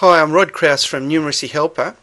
Hi, I'm Rod Kraus from Numeracy Helper.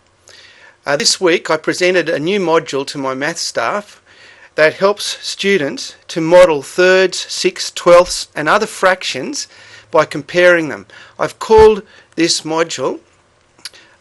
Uh, this week I presented a new module to my math staff that helps students to model thirds, sixths, twelfths and other fractions by comparing them. I've called this module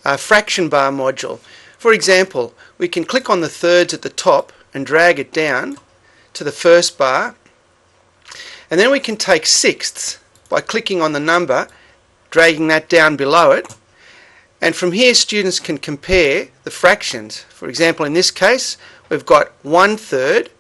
a fraction bar module. For example, we can click on the thirds at the top and drag it down to the first bar and then we can take sixths by clicking on the number, dragging that down below it and from here students can compare the fractions. For example, in this case, we've got one third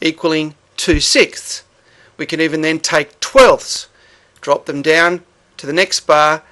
equaling two sixths. We can even then take twelfths, drop them down to the next bar,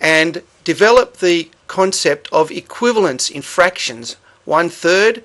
and develop the concept of equivalence in fractions. One third,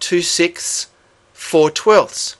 two sixths, four twelfths.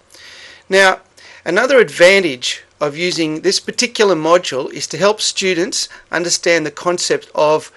Now, another advantage of using this particular module is to help students understand the concept of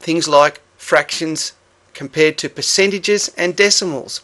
things like fractions compared to percentages and decimals.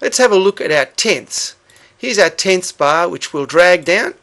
Let's have a look at our tenths. Here's our tenths bar which we'll drag down.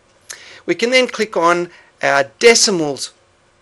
We can then click on our decimals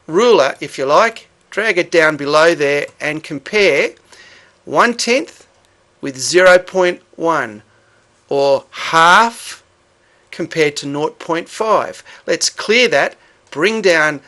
ruler if you like, drag it down below there and compare one tenth with 0.1 or half compared to 0.5. Let's clear that, bring down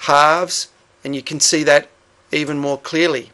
halves and you can see that even more clearly.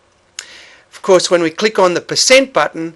Of course, when we click on the percent button,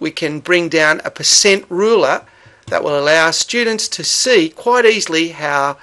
we can bring down a percent ruler that will allow students to see quite easily how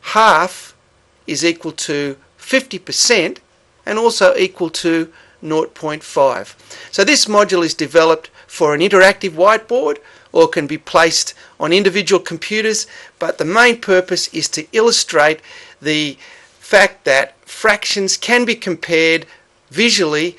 half is equal to 50% and also equal to 0.5. So this module is developed for an interactive whiteboard or can be placed on individual computers, but the main purpose is to illustrate the fact that fractions can be compared visually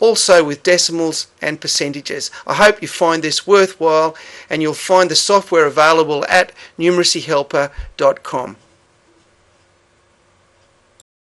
also with decimals and percentages. I hope you find this worthwhile and you'll find the software available at numeracyhelper.com.